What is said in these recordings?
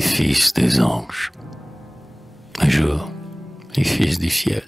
fils des anges. Un jour, les fils du ciel,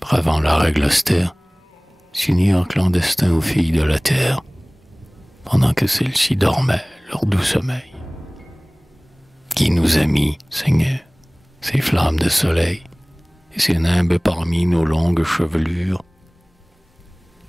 bravant la règle austère, s'unirent clandestins aux filles de la terre, pendant que celles-ci dormaient leur doux sommeil. Qui nous a mis, Seigneur, ces flammes de soleil et ces nimbes parmi nos longues chevelures?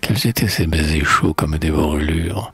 Quels étaient ces baisers chauds comme des brûlures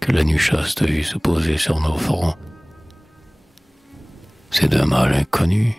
que la nuit chaste vit se poser sur nos fronts? C'est d'un mal inconnu,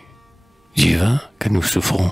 divin, que nous souffrons,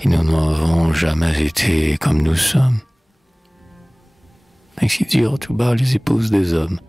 et nous n'avons jamais été comme nous sommes. Ainsi dirent tout bas les épouses des hommes,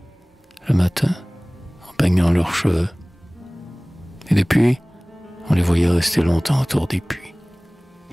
le matin, en peignant leurs cheveux. Et depuis, on les voyait rester longtemps autour des puits,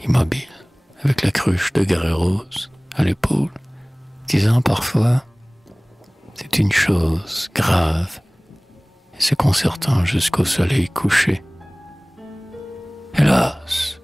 immobiles, avec la cruche de grès rose à l'épaule, disant parfois C'est une chose grave, et concertant jusqu'au soleil couché. Hélas,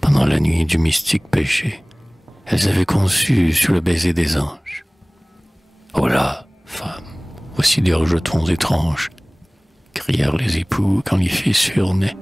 pendant la nuit du mystique péché, elles avaient conçu sur le baiser des anges. Oh là, femme, voici des rejetons étranges, crièrent les époux quand les furent nés.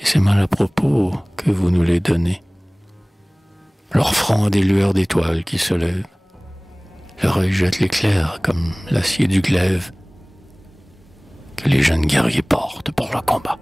Et c'est mal à propos que vous nous les donnez. Leur front a des lueurs d'étoiles qui se lèvent. Leur œil jette l'éclair comme l'acier du glaive les jeunes guerriers portent pour le combat.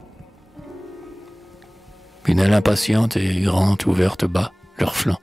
Une aile impatiente et grande ouverte bas leur flanc.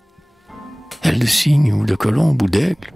Aile de cygne ou de colombe ou d'aigle.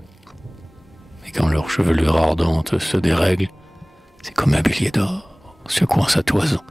Et quand leur chevelure ardente se dérègle, c'est comme un bélier d'or secouant sa toison.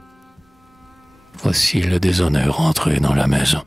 Voici le déshonneur entré dans la maison.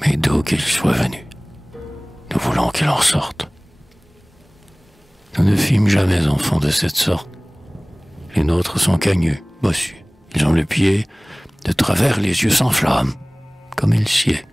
Mais d'où qu'il soit venu, nous voulons qu'il en sorte. Nous ne fîmes jamais enfants de cette sorte. Les nôtres sont cagneux, bossus. Ils ont le pied de travers les yeux s'enflamment, comme il sied,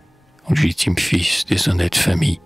au légitime fils des honnêtes familles.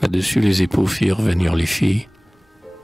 Là-dessus, les époux firent venir les filles,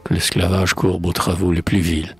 que l'esclavage courbe aux travaux les plus vils.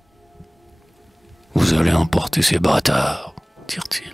Vous allez emporter ces bâtards, dirent-ils.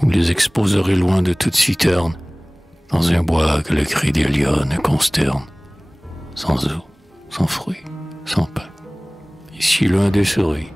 Vous les exposerez loin de toute citerne, dans un bois que le cri des lionnes consterne, sans eau, sans fruits, sans pain. Ici loin des souris,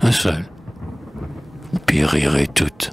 un seul, périrez toutes.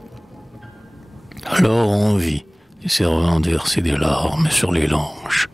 Alors on vit les servants verser des larmes sur les langes,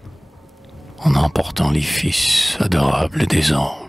en emportant les fils adorables des anges.